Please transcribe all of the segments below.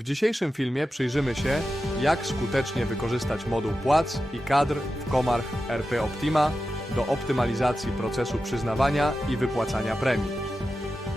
W dzisiejszym filmie przyjrzymy się, jak skutecznie wykorzystać moduł płac i kadr w Comarch RP Optima do optymalizacji procesu przyznawania i wypłacania premii.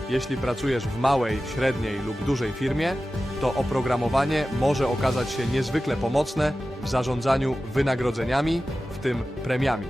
Jeśli pracujesz w małej, średniej lub dużej firmie, to oprogramowanie może okazać się niezwykle pomocne w zarządzaniu wynagrodzeniami, w tym premiami.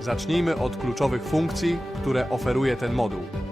Zacznijmy od kluczowych funkcji, które oferuje ten moduł.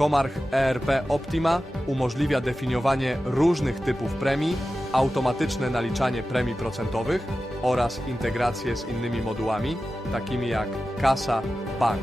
Comarch ERP Optima umożliwia definiowanie różnych typów premii, automatyczne naliczanie premii procentowych oraz integrację z innymi modułami, takimi jak kasa, bank.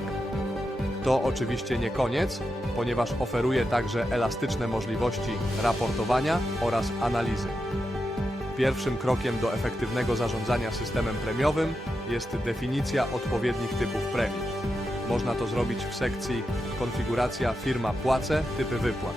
To oczywiście nie koniec, ponieważ oferuje także elastyczne możliwości raportowania oraz analizy. Pierwszym krokiem do efektywnego zarządzania systemem premiowym jest definicja odpowiednich typów premii. Można to zrobić w sekcji Konfiguracja firma płace, typy wypłat.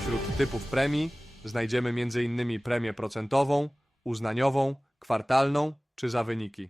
Wśród typów premii znajdziemy m.in. premię procentową, uznaniową, kwartalną czy za wyniki.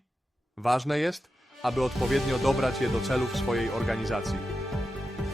Ważne jest, aby odpowiednio dobrać je do celów swojej organizacji.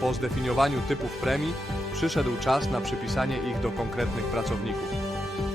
Po zdefiniowaniu typów premii przyszedł czas na przypisanie ich do konkretnych pracowników.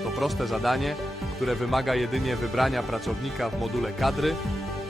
To proste zadanie, które wymaga jedynie wybrania pracownika w module kadry,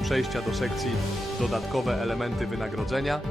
przejścia do sekcji Dodatkowe elementy wynagrodzenia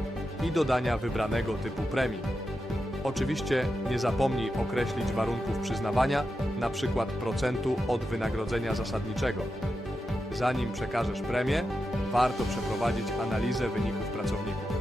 i dodania wybranego typu premii. Oczywiście nie zapomnij określić warunków przyznawania, np. procentu od wynagrodzenia zasadniczego. Zanim przekażesz premię, warto przeprowadzić analizę wyników pracowników.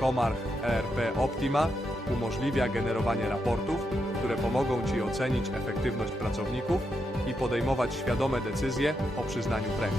Comarch ERP Optima umożliwia generowanie raportów, które pomogą Ci ocenić efektywność pracowników i podejmować świadome decyzje o przyznaniu premii.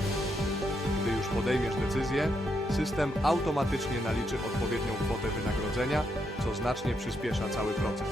Podejmiesz decyzję, system automatycznie naliczy odpowiednią kwotę wynagrodzenia, co znacznie przyspiesza cały proces.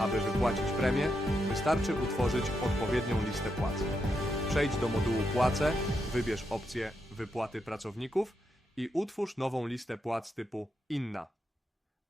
Aby wypłacić premię, wystarczy utworzyć odpowiednią listę płac. Przejdź do modułu Płace, wybierz opcję Wypłaty pracowników i utwórz nową listę płac typu Inna.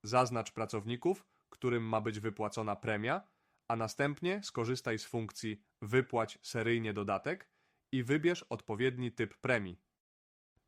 Zaznacz pracowników, którym ma być wypłacona premia, a następnie skorzystaj z funkcji Wypłać seryjnie dodatek i wybierz odpowiedni typ premii.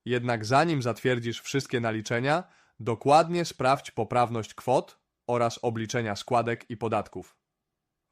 Jednak zanim zatwierdzisz wszystkie naliczenia, dokładnie sprawdź poprawność kwot oraz obliczenia składek i podatków.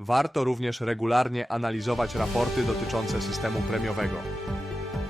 Warto również regularnie analizować raporty dotyczące systemu premiowego.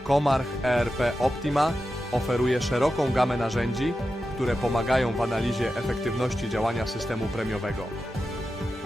Comarch ERP Optima oferuje szeroką gamę narzędzi, które pomagają w analizie efektywności działania systemu premiowego.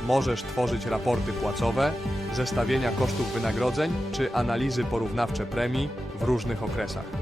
Możesz tworzyć raporty płacowe, zestawienia kosztów wynagrodzeń czy analizy porównawcze premii w różnych okresach.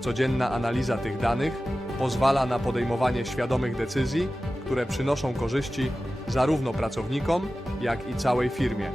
Codzienna analiza tych danych pozwala na podejmowanie świadomych decyzji, które przynoszą korzyści zarówno pracownikom, jak i całej firmie.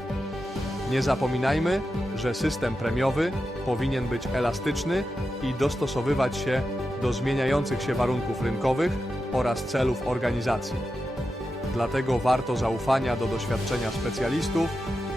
Nie zapominajmy, że system premiowy powinien być elastyczny i dostosowywać się do zmieniających się warunków rynkowych oraz celów organizacji. Dlatego warto zaufania do doświadczenia specjalistów,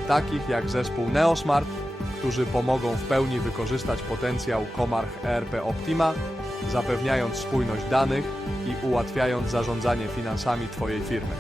takich jak zespół Neosmart, którzy pomogą w pełni wykorzystać potencjał Comarch ERP Optima, zapewniając spójność danych i ułatwiając zarządzanie finansami Twojej firmy.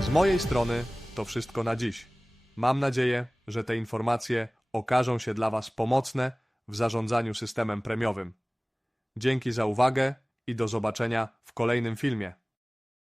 Z mojej strony to wszystko na dziś. Mam nadzieję, że te informacje okażą się dla Was pomocne w zarządzaniu systemem premiowym. Dzięki za uwagę i do zobaczenia w kolejnym filmie.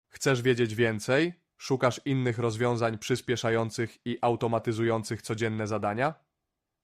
Chcesz wiedzieć więcej? Szukasz innych rozwiązań przyspieszających i automatyzujących codzienne zadania?